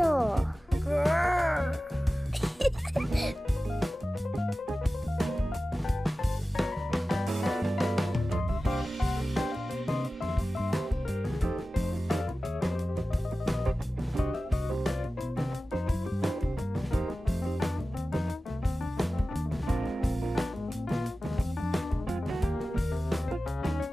초.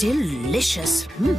Delicious. Mm.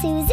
Susie.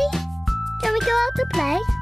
Shall we go out to play?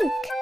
Pink.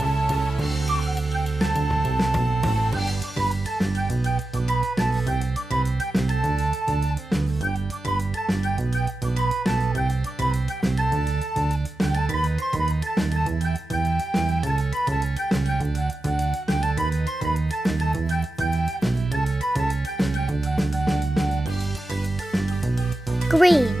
Green.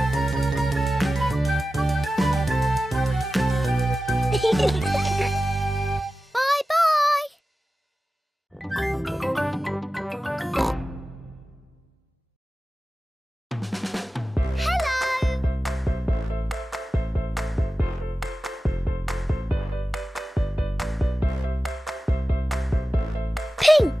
Pink.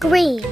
Green.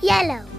Yellow.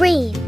Green.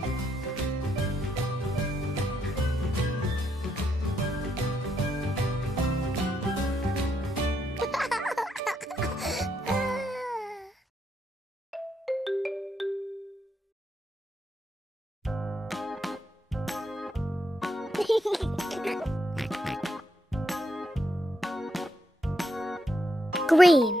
Green.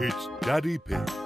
It's Daddy Pig.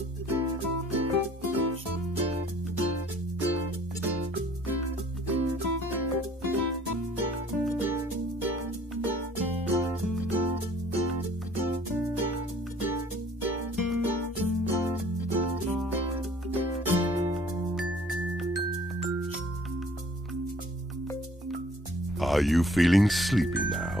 Are you feeling sleepy now?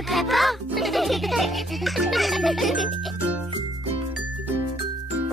Peppa.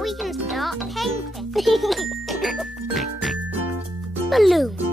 we can start painting. Balloon.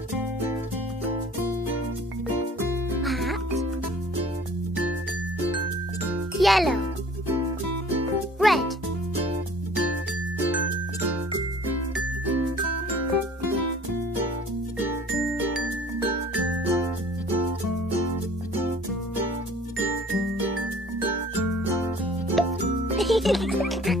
Ha,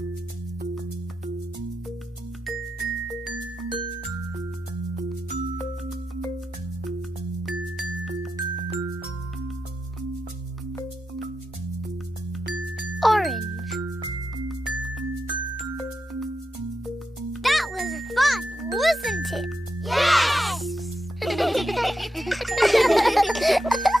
Ha ha ha!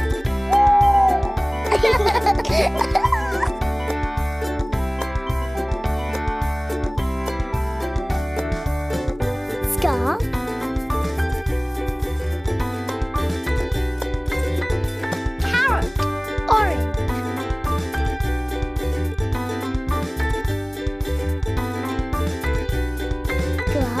Gloves. Green.